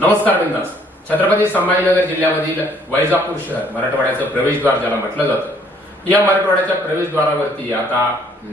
नमस्कार बिंदास छत्रपती संभाजीनगर जिल्ह्यामधील वैजापूर शहर मराठवाड्याचं प्रवेशद्वार ज्याला म्हटलं जातं. या मराठवाड्याच्या प्रवेशद्वारावरती आता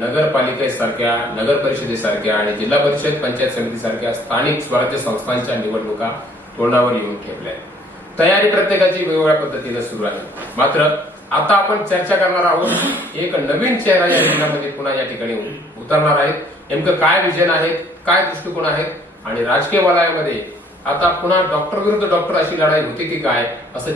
नगरपालिकेसारख्या नगर परिषदेसारख्या आणि जिल्हा परिषद पंचायत समितीसारख्या स्थानिक स्वराज्य संस्थांच्या निवडणुका तोंडावर येऊन ठेपल्या आहेत. तयारी प्रत्येकाची वेगवेगळ्या पद्धतीने सुरू आहे. मात्र आता आपण चर्चा करणार आहोत एक नवीन चेहरा या जिल्ह्यामध्ये पुन्हा या ठिकाणी उतरणार आहेत. नेमकं काय विजन आहेत काय दृष्टिकोन आहेत आणि राजकीय वलयामध्ये आता पुन्हा डॉक्टर विरुद्ध डॉक्टर अशी लढाई होती की काय असं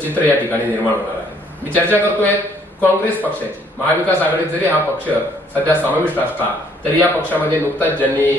चित्र या ठिकाणी निर्माण होणार आहे. मी चर्चा करतोय काँग्रेस पक्षाची. महाविकास आघाडीत जरी हा पक्ष सध्या समाविष्ट असला तरी या पक्षामध्ये नुकताच ज्यांनी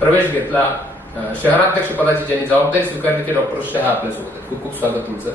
प्रवेश घेतला शहराध्यक्ष पदाची ज्यांनी जबाबदारी स्वीकारली ते डॉक्टर शहा आपल्यासोबत. खूप खूप स्वागत तुमचं.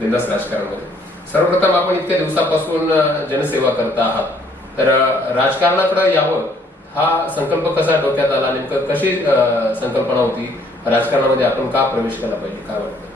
बिंदास राजकारणामध्ये. सर्वप्रथम आपण इतक्या दिवसापासून जनसेवा करता आहात. तर राजकारणाकडे यावं हा संकल्प कसा डोक्यात आला? नेमकं कशी संकल्पना होती? राजकारणामध्ये आपण का प्रवेश केला पाहिजे? काय वाटतं?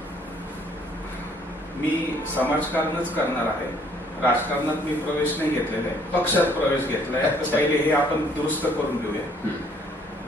मी समाजकारणच करणार आहे. राजकारणात मी प्रवेश नाही घेतलेला आहे पक्षात प्रवेश घेतलाय. तर. पहिले हे आपण दुरुस्त करून घेऊया.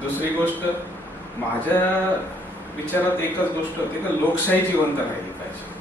दुसरी गोष्ट माझ्या विचारात एकच गोष्ट होती की लोकशाही जिवंत राहिली पाहिजे.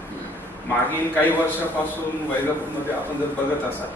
मागील काही वर्षापासून वैजापूरमध्ये आपण जर बघत असाल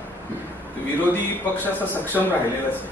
तर विरोधी पक्ष असा सक्षम राहिलेलाच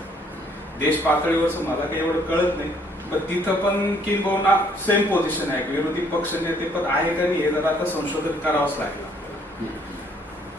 देश पातळीवरच मला काही एवढं कळत नाही. पण तिथं पण किंबहुना सेम पोझिशन आहे. विरोधी पक्ष नेते पण आहे का नाही हे जर आता संशोधन करावंच लागेल. आपल्याला.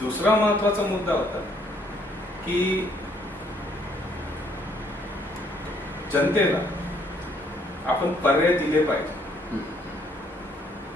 दुसरा महत्त्वाचा मुद्दा होता की जनतेला आपण पर्याय दिले पाहिजे.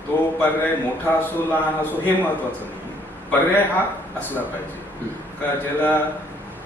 तो पर्याय मोठा असो लहान असो हे महत्वाचं नाही. पर्याय हा असला पाहिजे. का ज्याला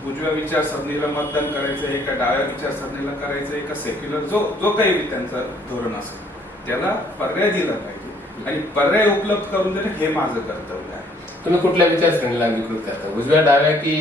उजव्या विचारसरणीला मतदान करायचं आहे का डाव्या विचारसरणीला करायचं आहे का सेक्युलर? जो जो काही त्यांचं धोरण असेल त्याला पर्याय दिला पाहिजे. आणि पर्याय उपलब्ध करून देणं हे माझं कर्तव्य आहे. तुम्ही कुठल्या विचारसरणीला अंगीकृत करता? उजव्या डाव्या की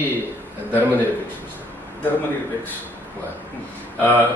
धर्मनिरपेक्ष धर्मनिरपेक्ष.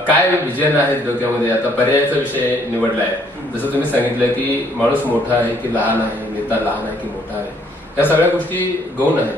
काय विजन आहे डोक्यामध्ये? आता पर्यायाचा विषय निवडलाय. जसं तुम्ही सांगितलं की माणूस मोठा आहे की लहान आहे नेता लहान आहे की मोठा आहे. या सगळ्या गोष्टी गौण आहेत.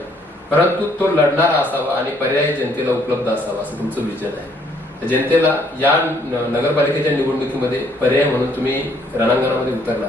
परंतु तो लढणारा असावा आणि पर्याय जनतेला उपलब्ध असावा असं तुमचं विजन आहे. जनतेला या नगरपालिकेच्या निवडणुकीमध्ये पर्याय म्हणून तुम्ही रणांगणामध्ये उतरला?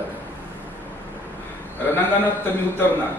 रणांगणात तर मी उतरणार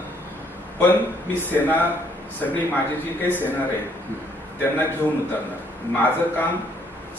पण मी सेना सगळी माझी जी काही सेनार आहे त्यांना घेऊन उतरणार. माझं काम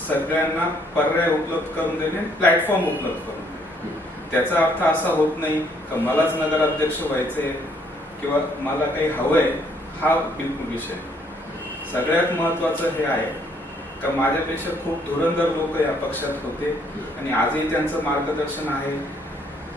सगळ्यांना पर्याय उपलब्ध करून देणे प्लॅटफॉर्म उपलब्ध करून देणे. त्याचा अर्थ असा होत नाही का मलाच नगराध्यक्ष व्हायचंय किंवा मला काही हवंय हा बिलकुल विषय. सगळ्यात महत्वाचं हे आहे का माझ्यापेक्षा खूप धुरंधर लोक या पक्षात होते आणि आजही त्यांचं मार्गदर्शन आहे.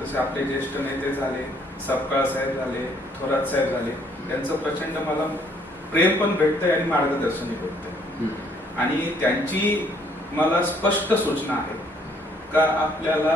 तसे आपले ज्येष्ठ नेते झाले सपकाळ साहेब झाले थोरात साहेब झाले त्यांचं प्रचंड मला प्रेम पण भेटतंय आणि मार्गदर्शनही भेटतंय. आणि त्यांची मला स्पष्ट सूचना आहे का आपल्याला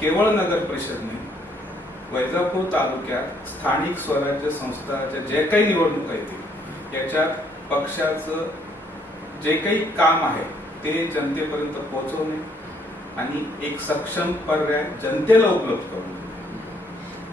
केवळ नगर परिषद नाही वैजापूर तालुक्यात स्थानिक स्वराज्य संस्थाच्या जे काही निवडणुका येतील याच्यात पक्षाचं जे काही काम आहे ते जनतेपर्यंत पोहोचवणे आणि एक सक्षम पर्याय जनतेला उपलब्ध करून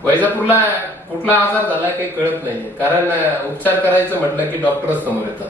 वैजापूरला कुठला आजार झाला काही कळत नाही कारण उपचार करायचं म्हटलं की डॉक्टरच समोर येतात.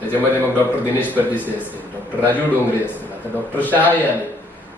त्याच्यामध्ये मग डॉक्टर दिनेश परदेशी असतील डॉक्टर राजीव डोंगरे असतील आता डॉक्टर शहाही आले.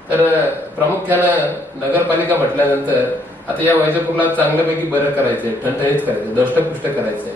तर प्रामुख्यानं नगरपालिका म्हटल्यानंतर आता या वैजापूरला चांगल्यापैकी बरं करायचंय ठणठणीत करायचं दष्टपुष्ट करायचंय.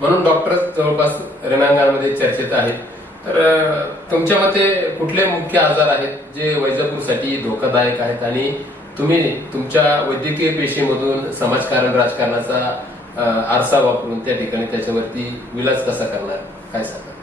म्हणून डॉक्टर जवळपास रणांगणामध्ये चर्चेत आहेत. तर तुमच्या मते कुठले मुख्य आजार आहेत जे वैजापूरसाठी धोकादायक आहेत? आणि तुम्ही तुमच्या वैद्यकीय पेशेमधून समाजकारण राजकारणाचा आरसा वापरून त्या ठिकाणी त्याच्यावरती विलास कसा करणार? काय सांगा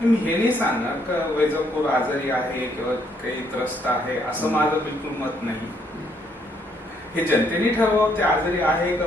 मी हे नाही सांगणार का वैजापूर आजारी आहे किंवा काही त्रस्त आहे असं माझं बिलकुल मत नाही. हे जनतेने ठरवावं ते आजारी आहे का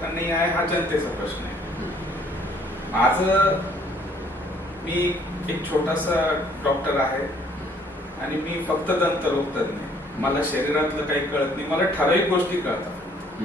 का नाही आहे हा जनतेचा प्रश्न आहे. माझं मी एक छोटासा डॉक्टर आहे आणि मी फक्त दंतरोग तज्ञ. मला शरीरातलं काही कळत नाही मला ठराविक गोष्टी कळतात.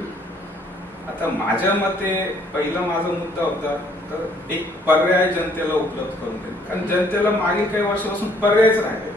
आता माझ्या मते पहिला माझा मुद्दा होता तर एक पर्याय जनतेला उपलब्ध करून देणे कारण जनतेला मागील काही वर्षापासून पर्यायच राहिले.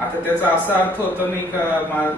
आता त्याचा असा अर्थ होतो नाही का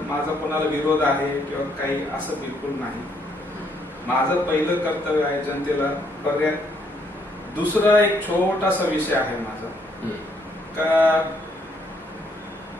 माझा कोणाला विरोध आहे किंवा काही असं बिलकुल नाही. माझं पहिलं कर्तव्य आहे जनतेला पर्याय. दुसरा एक छोटासा विषय आहे माझा. का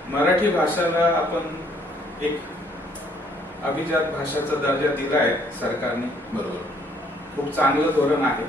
मराठी भाषेला आपण एक अभिजात भाषाचा दर्जा दिलाय सरकारने. बरोबर. खूप चांगलं धोरण आहे.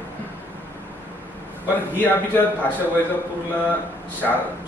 पण ही अभिजात भाषा वैजापूरला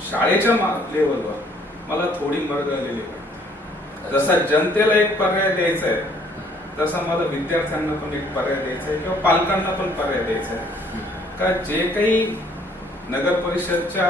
शाळेच्या लेवलवर मला थोडी मरगळलेली वाटते जसा जनतेला एक पर्याय द्यायचा आहे तसा मला विद्यार्थ्यांना पण एक पर्याय द्यायचा आहे किंवा पालकांना पण पर्याय द्यायचा आहे. का जे काही नगर परिषदच्या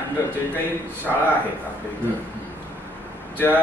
अंडर जे काही शाळा आहेत आपल्या इथे, ज्या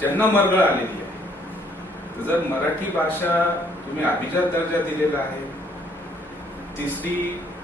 ज्यांना मरगळ आलेली आहे तर जर मराठी भाषा तुम्ही अभिजात दर्जा दिलेला आहे तिसरी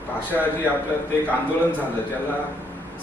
भाषा जी आपल्यात एक आंदोलन झालं ज्याला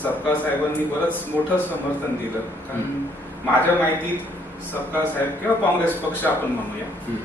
सबका साहेबांनी बरंच मोठं समर्थन दिलं. कारण माझ्या माहितीत सबका साहेब किंवा काँग्रेस पक्ष आपण म्हणूया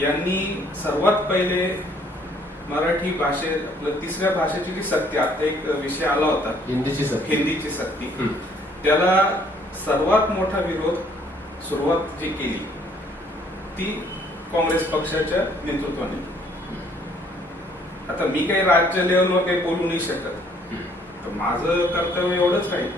यांनी सर्वात पहिले मराठी भाषे आपलं तिसऱ्या भाषेची जी सक्ती आता एक विषय आला होता. हिंदीची सक्ती. हिंदीची सक्ती. त्याला सर्वात मोठा विरोध सुरुवात जी केली ती काँग्रेस पक्षाच्या नेतृत्वाने. आता मी काही राज्य लेवलवर काही बोलू नाही शकत. माझं कर्तव्य एवढंच राहील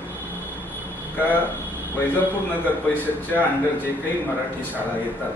का वैजापूर नगर परिषदच्या अंडर जे काही मराठी शाळा येतात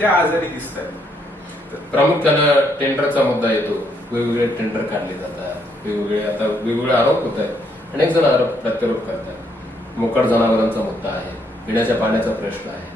त्या आजारी दिसत आहेत प्रामुख्यानं टेंडरचा मुद्दा येतो. वेगवेगळे टेंडर काढले जातात वेगवेगळे आता वेगवेगळे आरोप होत आहेत. अनेक जण आरोप प्रत्यारोप करतात. मोकळ जनावरांचा मुद्दा आहे पिण्याच्या पाण्याचा प्रश्न आहे.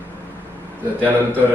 तर त्यानंतर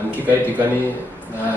आणखी काही ठिकाणी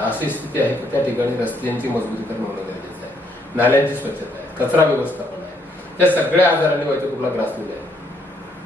अशी स्थिती आहे की त्या ठिकाणी रस्त्यांची मजबूतीकरण होणं गरजेचं आहे. नाल्यांची स्वच्छता आहे. कचरा व्यवस्थापन आहे. त्या सगळ्या आजारांनी वैद्यपूरला ग्रासलेले आहे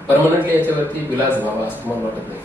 परमनंटली याच्यावरती विलास व्हावा असं तुम्हाला वाटत नाही?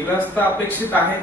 इलाज तर अपेक्षित आहे.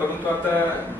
परंतु आता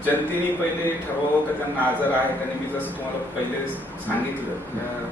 जनतेने पहिले ठरवावं का त्यांना आजार आहे आणि मी जसं तुम्हाला पहिले सांगितलं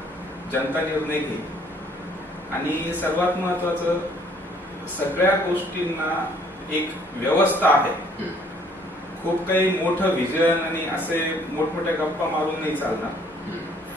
जनता निर्णय घेईल. आणि सर्वात महत्वाचं सगळ्या गोष्टींना एक व्यवस्था आहे. खूप काही मोठं विजन आणि असे मोठमोठ्या गप्पा मारून नाही चालणार.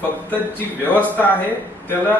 फक्त जी व्यवस्था आहे त्याला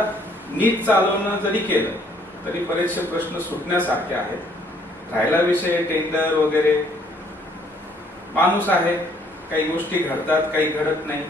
नीट चालवणं जरी केलं तरी बरेचसे प्रश्न सुटण्यासारखे आहेत. राहिला विषय टेंडर वगैरे. माणूस आहे काही गोष्टी घडतात काही घडत नाही.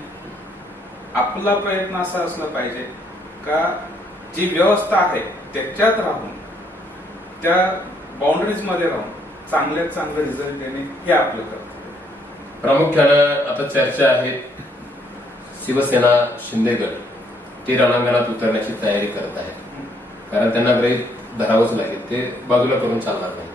आपला प्रयत्न असा असला पाहिजे का जी व्यवस्था आहे त्याच्यात राहून त्या बाउंड्रीजमध्ये राहून चांगल्यात चांगलं रिझल्ट देणे हे आपलं कर्तव्य प्रामुख्यानं आता चर्चा आहे शिवसेना शिंदेगड. ते रणांगणात उतरण्याची तयारी करत आहेत. कारण त्यांना गृहीत धरावंच लागेल. ते बाजूला करून चालणार नाही.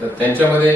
तर त्यांच्यामध्ये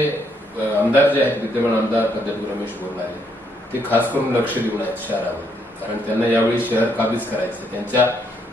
आमदार जे आहेत विद्यमान आमदार प्राध्यापक रमेश बोरणारे ते खास करून लक्ष देऊन आहेत शहरामध्ये. कारण त्यांना यावेळी शहर काबीज करायचं त्यांच्या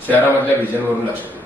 शहरामधल्या व्हिजनवरून लक्ष देऊ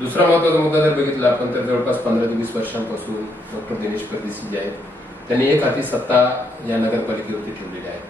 दुसरा महत्त्वाचा मुद्दा जर बघितला आपण तर जवळपास पंधरा ते वीस वर्षांपासून डॉक्टर दिनेश परदेशी जे आहेत त्यांनी एक हाती सत्ता या नगरपालिकेवरती ठेवलेली आहे.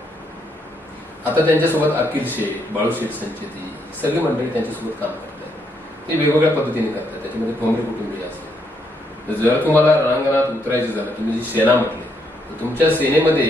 आता त्यांच्यासोबत अखिल शेठ बाळूशेठ संचेती सगळी मंडळी त्यांच्यासोबत काम करतात ते वेगवेगळ्या पद्धतीने करतात. त्याच्यामध्ये ठोंबरे कुटुंबीय असतात. तर जर तुम्हाला रणांगणात उतरायचं झालं तुम्ही जी सेना म्हटली तर तुमच्या सेनेमध्ये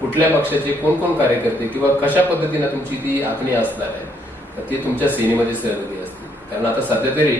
कुठल्या पक्षाचे कोण कोण कार्यकर्ते किंवा कशा पद्धतीने तुमची ती आखणी असणार आहे तर ते तुमच्या सेनेमध्ये सहभागी असतील. कारण आता सध्या तरी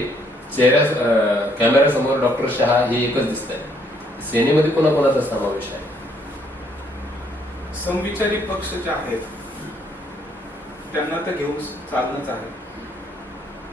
चेहऱ्या कॅमेऱ्यासमोर डॉक्टर शहा हे एकच दिसत आहे सेनेमध्ये कोणाकोणाचा समावेश आहे? संविचारी पक्ष जे आहेत त्यांना तर घेऊन चालणंच आहे.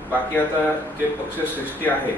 बाकी आता जे पक्ष श्रेष्ठी आहेत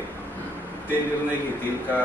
ते निर्णय घेतील का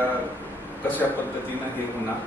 कशा पद्धतीनं हे होणार?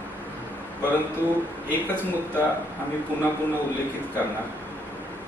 परंतु एकच मुद्दा आम्ही पुन्हा पुन्हा उल्लेखित करणार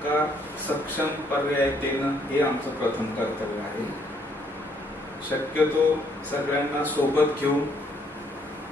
का सक्षम पर्याय देणं हे आमचं प्रथम कर्तव्य आहे. शक्यतो सगळ्यांना सोबत घेऊन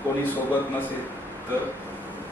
कोणी सोबत नसेल तर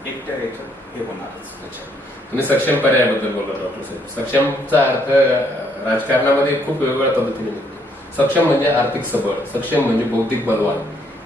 एकट्या याच्यात हे होणारच. अच्छा. तुम्ही सक्षम पर्यायाबद्दल बोलला डॉक्टर साहेब. सक्षमचा अर्थ राजकारणामध्ये खूप वेगवेगळ्या पद्धतीने निघतो. सक्षम म्हणजे आर्थिक सबळ सक्षम म्हणजे बौद्धिक बलवान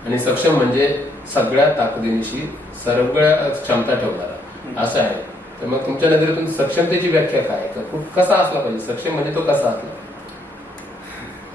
आणि सक्षम म्हणजे सगळ्या ताकदीनिशी सगळ्या क्षमता ठेवणारा. असं आहे. तर मग तुमच्या नजरेतून सक्षमतेची व्याख्या काय? तर खूप कसा असला पाहिजे? सक्षम म्हणजे तो कसा असला?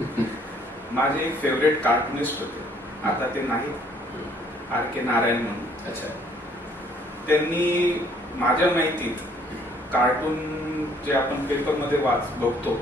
माझे एक फेवरेट कार्टुनिस्ट होते. आता ते नाही आर के नारायण म्हणून. अच्छा. त्यांनी माझ्या माहितीत कार्टून जे आपण पेपरमध्ये वाच बघतो.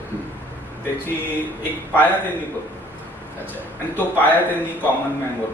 त्याची एक पाया त्यांनी बघतो अच्छा. आणि तो पाया त्यांनी कॉमन मॅन वर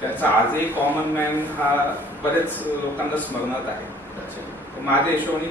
त्यांचा आजही कॉमन मॅन हा बरेच लोकांना स्मरणात आहे. माझ्या हिशोबाने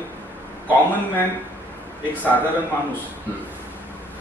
कॉमन मॅन एक साधारण माणूस.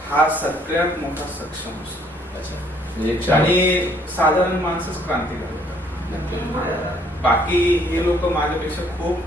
हा सगळ्यात मोठा सक्षम असतो. अच्छा. म्हणजे आणि साधारण माणसंच क्रांती घडवतात नक्की. बाकी हे लोक माझ्यापेक्षा खूप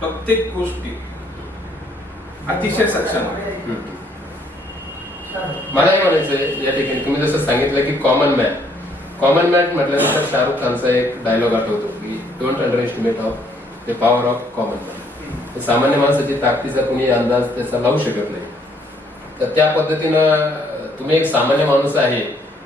प्रत्येक गोष्टी अतिशय सक्षम आहेत. हम्म. मला हे म्हणायचंय या ठिकाणी तुम्ही जसं सांगितलं की कॉमन मॅन कॉमन मॅन म्हटल्यानंतर शाहरुख खानचा एक डायलॉग आठवतो की don't underestimate of the power of common man सामान्य माणसाची ताकदीचा कुणी अंदाज त्याचा लावू शकत नाही तर त्या पद्धतीनं तुम्ही एक सामान्य माणूस आहे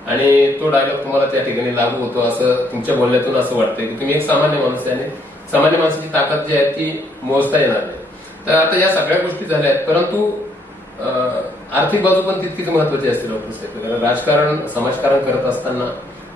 आणि तो डायलॉग तुम्हाला त्या ठिकाणी लागू होतो असं तुमच्या बोलण्यातून असं वाटतंय की तुम्ही एक सामान्य माणूस आहे आणि सामान्य माणसाची ताकद जी आहे ती मोजता येणार नाही. तर आता या सगळ्या गोष्टी झाल्या आहेत परंतु आर्थिक बाजू पण तितकीच महत्वाची असते डॉक्टर साहेब. कारण राजकारण समाजकारण करत असताना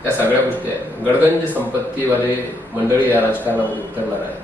त्या सगळ्या गोष्टी आहेत. गडगंज संपत्तीवाले मंडळी या राजकारणामध्ये उतरणार आहे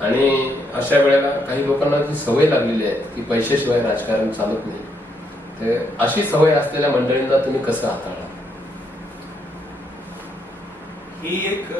आणि अशा वेळेला काही लोकांना जी सवय लागलेली आहे की पैशाशिवाय राजकारण चालत नाही. अशी सवय असलेल्या मंडळींना तुम्ही कसं हाताळा ही एक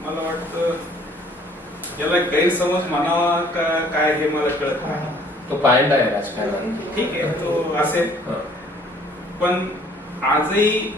मला वाटतं याला गैरसमज म्हणावा का काय हे मला कळत नाही. तो पायंडा आहे राजकारणात. ठीक आहे तो असेल. पण आजही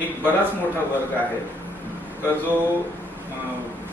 एक बराच मोठा वर्ग आहे का जो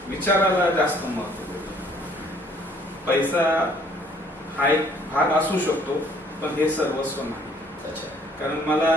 विचाराला जास्त महत्त्व देतो. पैसा हा एक भाग असू शकतो पण हे सर्वस्व नाही. कारण मला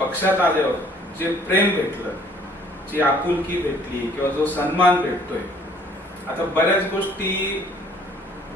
पक्षात आल्यावर जे प्रेम भेटलं जी आपुलकी भेटली किंवा जो सन्मान भेटतोय आता बऱ्याच गोष्टी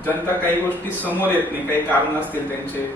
जनता काही गोष्टी समोर येत नाही काही कारण असतील त्यांचे.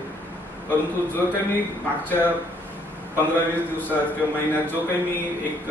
परंतु जो काही मी मागच्या पंधरा वीस दिवसात किंवा महिन्यात जो काही मी एक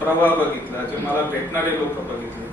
प्रवाह बघितला जे मला भेटणारे लोक बघितले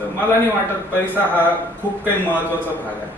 तर मला नाही वाटत पैसा हा खूप काही महत्त्वाचा भाग आहे.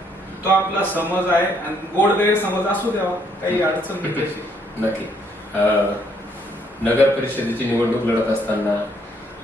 तो आपला समज आहे आणि गोड गैरसमज असू द्यावा काही अडचण नाही त्याची. नक्की. अं, नगर परिषदेची निवडणूक लढत असताना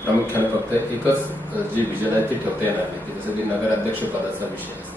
प्रामुख्याने फक्त एकच अं, जे विजन आहे ते ठेवता येणार नाही की जसं की नगराध्यक्ष पदाचा विषय असेल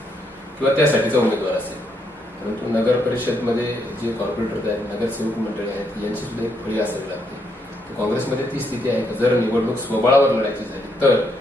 किंवा त्यासाठीचा उमेदवार असेल. परंतु नगर परिषदमध्ये जे कॉर्पोरेटर आहेत नगरसेवक मंडळी आहेत यांची सुद्धा एक फळी असावी लागते. तर काँग्रेसमध्ये ती स्थिती आहे का जर निवडणूक स्वबळावर लढायची झाली तर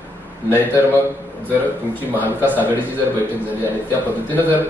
नाहीतर मग जर तुमची महाविकास आघाडीची जर बैठक झाली आणि त्या पद्धतीनं जर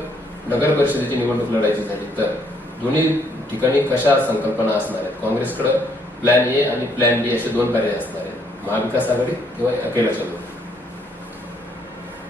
नगर परिषदेची निवडणूक लढायची झाली तर दोन्ही ठिकाणी कशा संकल्पना असणार आहेत काँग्रेसकडे प्लॅन ए आणि प्लॅन बी असे दोन पर्याय असणार आहेत महाविकास आघाडी किंवा अकेला चलो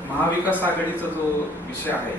महाविकास आघाडीचा जो विषय आहे.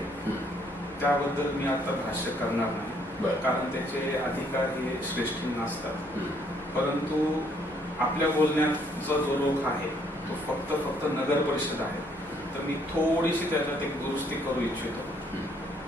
त्याबद्दल मी आता भाष्य करणार नाही बरं. कारण त्याचे अधिकार हे श्रेष्ठींना असतात हम्म. परंतु आपल्या बोलण्याचा जो रोख आहे तो फक्त फक्त नगर परिषद आहे. तर मी थोडीशी त्याच्यात एक दुरुस्ती करू इच्छितो.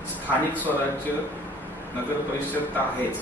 स्थानिक स्वराज्य नगर परिषद तर आहेच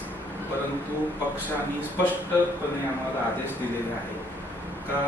परंतु पक्षाने स्पष्टपणे आम्हाला आदेश दिलेले आहे का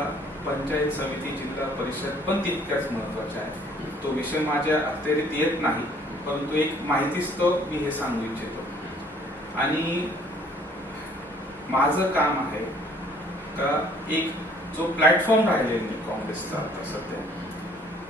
पंचायत समिती जिल्हा परिषद पण तितक्याच महत्त्वाच्या आहेत. तो विषय माझ्या अखत्यारीत येत नाही परंतु एक माहितीच तो मी हे सांगू इच्छितो. आणि माझं काम आहे का एक जो प्लॅटफॉर्म राहिलेला नाही काँग्रेसचा आता सध्या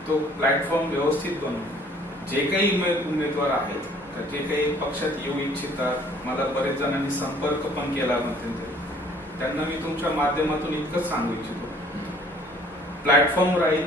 तो प्लॅटफॉर्म व्यवस्थित बनवून जे काही उमेदवार आहेत तर जे काही पक्षात येऊ इच्छितात मला बरेच जणांनी संपर्क पण केला मध्यंतरी त्यांना मी तुमच्या माध्यमातून इतकंच सांगू इच्छितो. प्लॅटफॉर्म राहील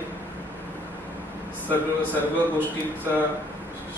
सर्व सर्व गोष्टींचा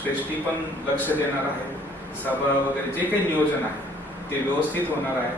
श्रेष्ठी पण लक्ष देणार आहे सभा वगैरे जे काही नियोजन आहे ते व्यवस्थित होणार आहे.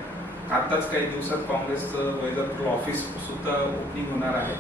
आताच काही दिवसात काँग्रेसचं वैजापूर ऑफिस सुद्धा ओपनिंग होणार आहे.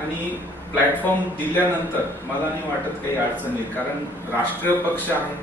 आणि प्लॅटफॉर्म दिल्यानंतर मला नाही वाटत काही अडचण येईल. कारण राष्ट्रीय पक्ष आहे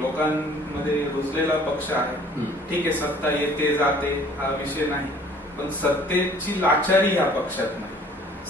लोकांमध्ये रुजलेला पक्ष आहे. ठीक आहे सत्ता येते जाते हा विषय नाही. पण सत्तेची लाचारी या पक्षात नाही.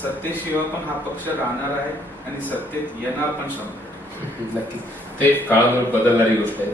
सत्तेशिवाय पण हा पक्ष राहणार आहे आणि सत्तेत येणार पण शंभर नक्की. ते काळानुरूप बदलणारी गोष्ट आहे.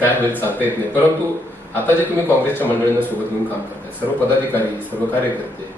काय होईल सांगता येत नाही. परंतु आता जे तुम्ही काँग्रेसच्या मंडळींना सोबत घेऊन काम करताय सर्व पदाधिकारी सर्व कार्यकर्ते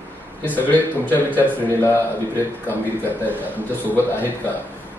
हे सगळे तुमच्या विचारसरणीला अभिप्रेत कामगिरी करतायत का? तुमच्यासोबत आहेत का?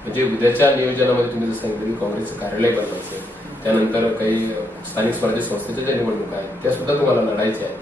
म्हणजे उद्याच्या नियोजनामध्ये तुम्ही जसं सांगितलं की काँग्रेसचं कार्यालय बनवायचं त्यानंतर काही स्थानिक स्वराज्य संस्थेच्या ज्या निवडणुका आहेत त्या सुद्धा तुम्हाला लढायच्या आहेत.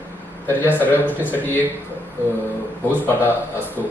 तर या सगळ्या गोष्टींसाठी एक अं, फौजफाटा असतो.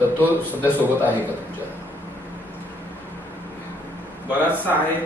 तर तो सध्या सोबत आहे का तुमच्या? बराचसा आहे.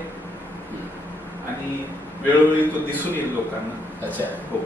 आणि वेळोवेळी तो दिसून येईल लोकांना. अच्छा. हो.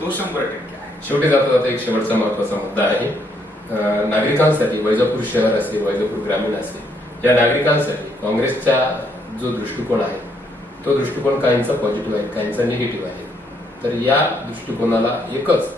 तो शंभर टक्के आहे. शेवटी जाता जाता एक शेवटचा महत्त्वाचा मुद्दा आहे. नागरिकांसाठी वैजापूर शहर असेल वैजापूर ग्रामीण असेल या नागरिकांसाठी काँग्रेसचा जो दृष्टिकोन आहे तो दृष्टिकोन काहींचा पॉझिटिव्ह आहे काहींचा निगेटिव्ह आहे. तर या दृष्टिकोनाला एकच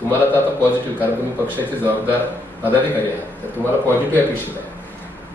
तुम्हाला तर आता पॉझिटिव्ह कारण तुम्ही पक्षाचे जबाबदार पदाधिकारी आहात तर तुम्हाला पॉझिटिव्ह अपेक्षित आहे.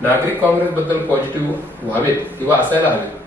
नागरिक काँग्रेसबद्दल पॉझिटिव्ह व्हावेत किंवा असायला हवे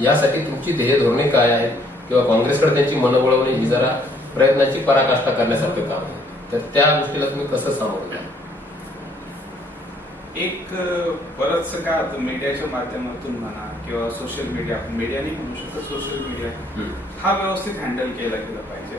यासाठी तुमची ध्येय धोरणे काय आहेत? किंवा काँग्रेसकडे त्यांची मन वळवणे ही जरा प्रयत्नाची पराकाष्ठा करण्यासारखं काम आहे. तर त्या गोष्टीला तुम्ही कसं सामोरं एक काय होतं मीडियाच्या माध्यमातून म्हणा किंवा सोशल मीडिया मीडिया नाही म्हणू शकत सोशल मीडिया हा व्यवस्थित हँडल केला गेला पाहिजे.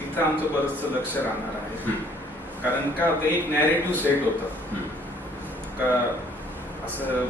तिथं आमचं बरंचसं लक्ष राहणार आहे. कारण काय होतं एक नॅरेटिव्ह सेट होतं. का असं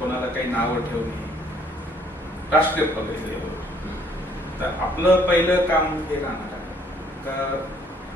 कोणाला काही नावं ठेवणे राष्ट्रीय लेवलवर तर आपलं पहिलं काम हे राहणार आहे. का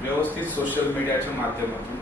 व्यवस्थित सोशल मीडियाच्या माध्यमातून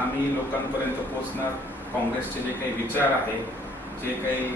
आम्ही लोकांपर्यंत पोहोचणार. काँग्रेसचे जे काही विचार आहे जे काही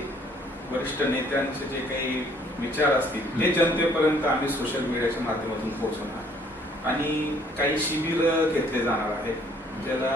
वरिष्ठ नेत्यांचे जे काही विचार असतील ते जनतेपर्यंत आम्ही सोशल मीडियाच्या माध्यमातून पोहोचवणार. आणि काही शिबिर घेतले जाणार आहेत. ज्याला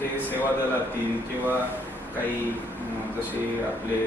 जे सेवा दलातील किंवा काही जसे आपले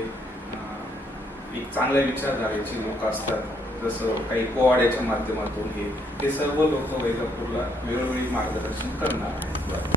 एक चांगल्या विचारधारेची लोक असतात. जसं काही पोवाड्याच्या माध्यमातून हे ते सर्व लोक वैजापूरला वेळोवेळी मार्गदर्शन करणार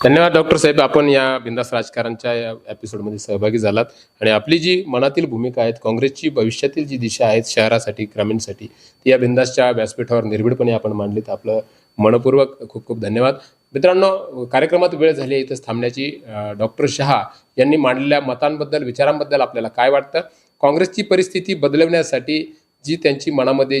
धन्यवाद डॉक्टर साहेब. आपण या बिंदास राजकारणच्या या एपिसोडमध्ये सहभागी झालात. आणि आपली जी मनातील भूमिका आहेत काँग्रेसची भविष्यातील जी दिशा आहेत शहरासाठी ग्रामीणसाठी ती या बिंदासच्या व्यासपीठावर निर्भीडपणे आपण मांडलीत. आपलं मनपूर्वक खूप खूप धन्यवाद. मित्रांनो कार्यक्रमात वेळ झाली इथंच थांबण्याची. डॉक्टर शहा यांनी मांडलेल्या मतांबद्दल विचारांबद्दल आपल्याला काय वाटतं? काँग्रेसची परिस्थिती बदलवण्यासाठी जी त्यांची मनामध्ये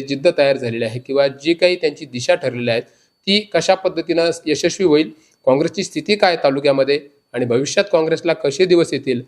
जिद्द तयार झालेली आहे किंवा जी काही त्यांची दिशा ठरलेली आहे ती कशा पद्धतीनं यशस्वी होईल काँग्रेसची स्थिती काय तालुक्यामध्ये आणि भविष्यात काँग्रेसला कसे दिवस येतील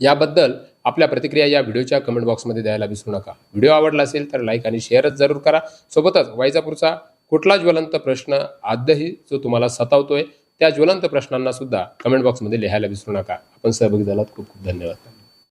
याबद्दल आपल्या प्रतिक्रिया या व्हिडिओच्या कमेंट बॉक्समध्ये द्यायला विसरू नका. व्हिडिओ आवडला असेल तर लाईक आणि शेअरच जरूर करा. सोबतच वायजापूरचा कुठला ज्वलंत प्रश्न आजही जो तुम्हाला सतावतोय त्या ज्वलंत प्रश्नांना सुद्धा कमेंट बॉक्समध्ये लिहायला विसरू नका. आपण सहभागी झालात. खूप खूप धन्यवाद.